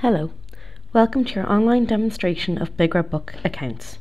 Hello, welcome to your online demonstration of BigRedBook accounts.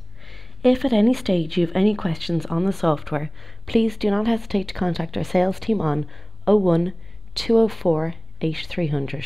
If at any stage you have any questions on the software, please do not hesitate to contact our sales team on 01 204 8300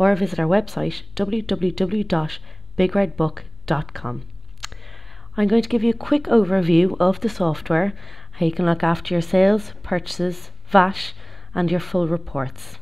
or visit our website www.bigredbook.com. I'm going to give you a quick overview of the software, how you can look after your sales, purchases, VAT and your full reports.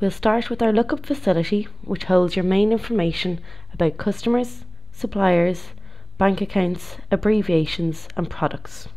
We'll start with our lookup facility, which holds your main information about customers, suppliers, bank accounts, abbreviations, and products.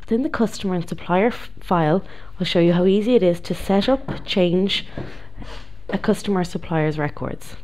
Within the customer and supplier file, I'll show you how easy it is to set up, change a customer supplier's records.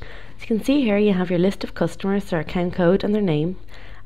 As you can see here, you have your list of customers, their account code, and their name.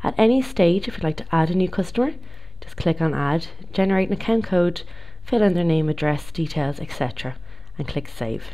At any stage, if you'd like to add a new customer, just click on Add, generate an account code, fill in their name, address, details, etc. and click Save.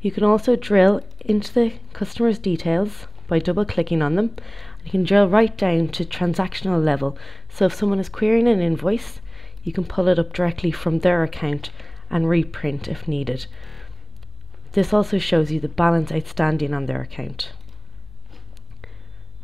You can also drill into the customer's details by double clicking on them. You can drill right down to transactional level. So if someone is querying an invoice, you can pull it up directly from their account and reprint if needed. This also shows you the balance outstanding on their account.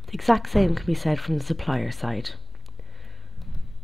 The exact same can be said from the supplier side.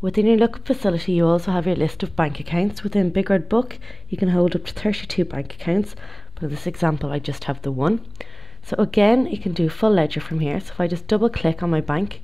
Within your lookup facility, you also have your list of bank accounts. Within Big Red BigRedBook, you can hold up to 32 bank accounts, but in this example, I just have the one. So again, you can do full ledger from here. So if I just double click on my bank,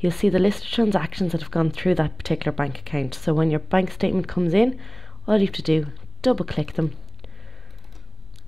you'll see the list of transactions that have gone through that particular bank account. So when your bank statement comes in, all you have to do, double click them,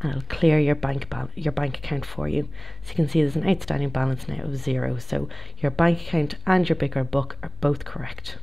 and it'll clear your bank your bank account for you. So you can see there's an outstanding balance now of zero. So your bank account and your BigRedBook are both correct.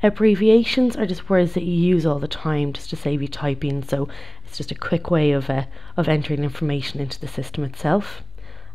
Abbreviations are just words that you use all the time just to save you typing, so it's just a quick way of, uh, of entering information into the system itself.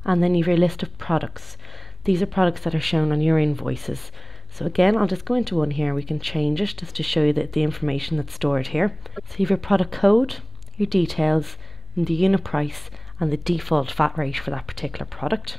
And then you have your list of products. These are products that are shown on your invoices. So again, I'll just go into one here. We can change it just to show you that the information that's stored here. So you have your product code, your details, and the unit price, and the default VAT rate for that particular product.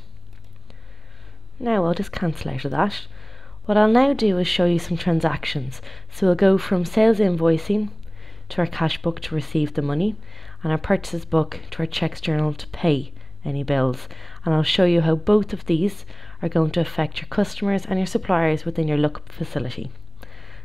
Now I'll just cancel out of that what I'll now do is show you some transactions. So we'll go from sales invoicing to our cash book to receive the money and our purchases book to our checks journal to pay any bills. And I'll show you how both of these are going to affect your customers and your suppliers within your lookup facility.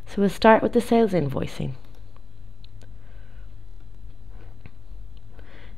So we'll start with the sales invoicing.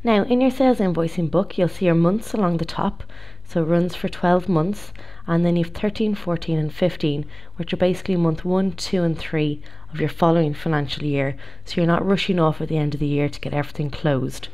Now in your sales invoicing book you'll see your months along the top so it runs for 12 months and then you've 13, 14 and 15 which are basically month 1, 2 and 3 of your following financial year so you're not rushing off at the end of the year to get everything closed.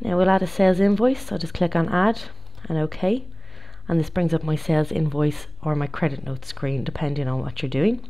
Now we'll add a sales invoice, I'll just click on add and OK and this brings up my sales invoice or my credit note screen depending on what you're doing.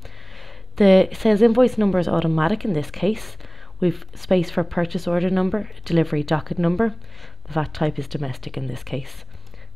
The sales invoice number is automatic in this case. We've space for purchase order number, delivery docket number. The VAT type is domestic in this case.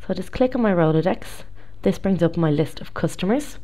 So I'll just click on my Rolodex. This brings up my list of customers.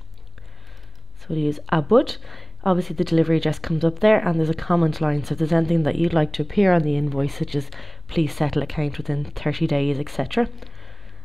So we'll use Abud. Obviously the delivery address comes up there and there's a comment line. So if there's anything that you'd like to appear on the invoice, such as please settle account within 30 days, etc.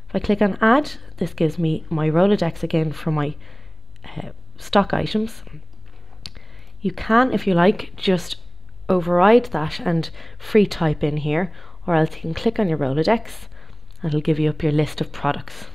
If I click on add, this gives me my Rolodex again for my uh, stock items. You can, if you like, just override that and free type in here, or else you can click on your Rolodex and it'll give you up your list of products.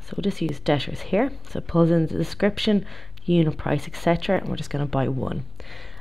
So we'll just use debtors here. So it pulls in the description, unit price, etc. And we're just going to buy one.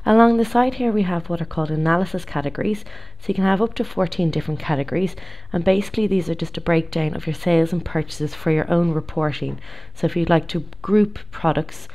Along the side here we have what are called analysis categories. So you can have up to 14 different categories and basically these are just a breakdown of your sales and purchases for your own reporting. So if you'd like to group products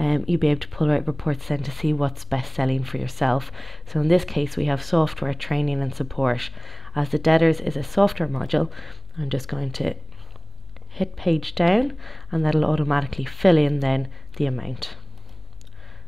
um, you'll be able to pull out reports then to see what's best selling for yourself. So in this case we have software, training and support. As the debtors is a software module I'm just going to hit page down and that'll automatically fill in then the amount.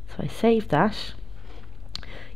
So I save that.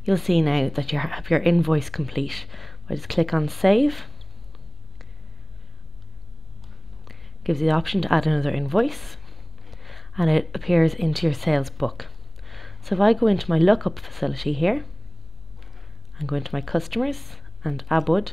You'll see now that you have your invoice complete. I just click on save. Gives you the option to add another invoice and it appears into your sales book. So if I go into my lookup facility here and go into my customers and Abud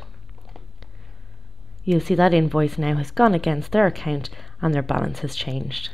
you'll see that invoice now has gone against their account and their balance has changed.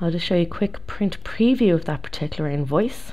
I'll just show you a quick print preview of that particular invoice.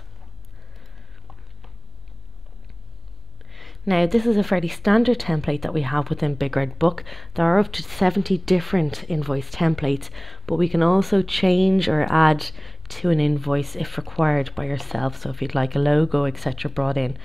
Now, this is a fairly standard template that we have within Big Red Book. There are up to 70 different invoice templates, but we can also change or add to an invoice if required by yourself. So, if you'd like a logo, etc., brought in,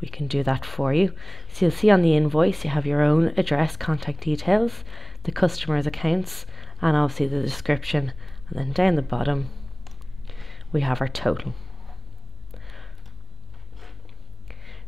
we can do that for you. So, you'll see on the invoice you have your own address, contact details, the customer's accounts, and obviously the description. And then down the bottom, we have our total.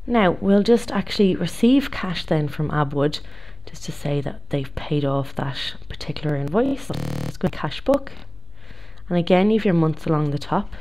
Now we'll just actually receive cash then from Abwood just to say that they've paid off that particular invoice. Let's go to cash book. And again, you have your months along the top.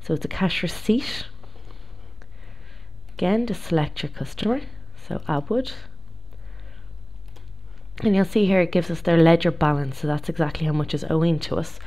So it's a cash receipt. Again, just select your customer. So Abwood. And you'll see here it gives us their ledger balance. So that's exactly how much is owing to us.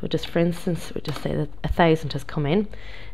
So just for instance, we just say that a thousand has come in.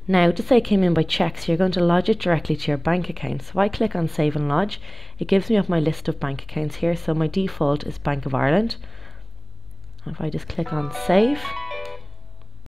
Now, to say it came in by check, so you're going to lodge it directly to your bank account. So I click on Save and Lodge, it gives me up my list of bank accounts here. So my default is Bank of Ireland. if I just click on Save,